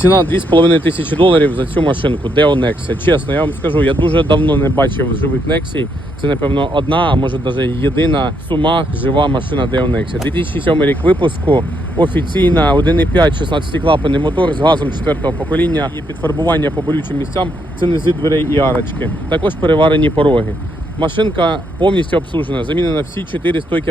Ціна 2,5 тисячі доларів за цю машинку Deo Nexia. Чесно, я вам скажу, я дуже давно не бачив живих Nexій. Це, напевно, одна, а може навіть єдина в сумах жива машина Deo Nexia. 2007 рік випуску, офіційна 1,5 16 клапаний мотор з газом 4-го покоління. Є підфарбування по болючим місцям, це низи дверей і арочки. Також переварені пороги. Машинка повністю обслужена, замінена всі 4 стойки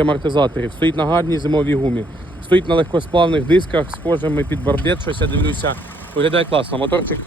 амортизаторів, стоїть на гарній зимовій гумі, стоїть на легкосплавних дисках, схожими під барбет, щось я дивлюся. Виглядає класно. Моторчик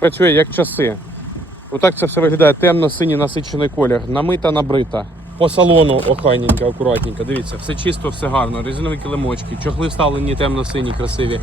працює як часи. Отак це все виглядає темно-синій насичений колір, намита, набрита. По салону охайненько, акуратненько. Дивіться, все чисто, все гарно. Резинові килимочки, чохли вставлені темно-сині, красиві.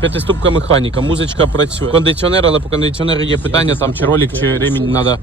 П'ятиступка механіка, музичка працює. Кондиціонер, але по кондиціонеру є питання, там чи ролик, чи ремінь треба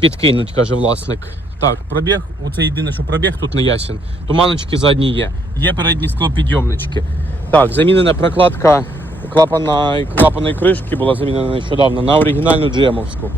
підкинуть, каже власник. Так, пробіг, оце єдине, що пробіг тут не ясен. Туманочки задні є. Є передні склопідйомнички. Так, замінена прокладка клапана, клапаної кришки була замінена нещодавно на оригінальну джемовську.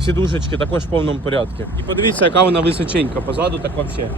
Сідушечки також в повному порядку. І подивіться, яка вона височенька. Позаду так взагалі.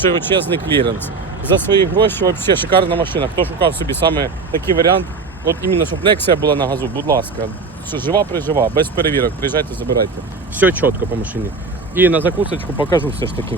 Широчезний кліренс. За свої гроші взагалі шикарна машина. Хто шукав собі саме такий варіант, от іменно щоб Nexia була на газу, будь ласка. Жива прижива, без перевірок, приїжджайте, забирайте. Все чітко по машині. І на закусочку покажу все ж таки.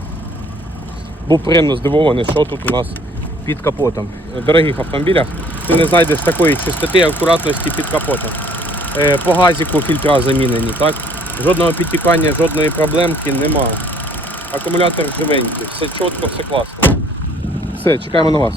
Був приємно здивований, що тут у нас під капотом. В дорогих автомобілях ти не знайдеш такої чистоти акуратності під капотом. Е, По газіку фільтра замінені, так? Жодного підтікання, жодної проблемки немає. Акумулятор живенький, все чітко, все класно. Все, чекаємо на вас.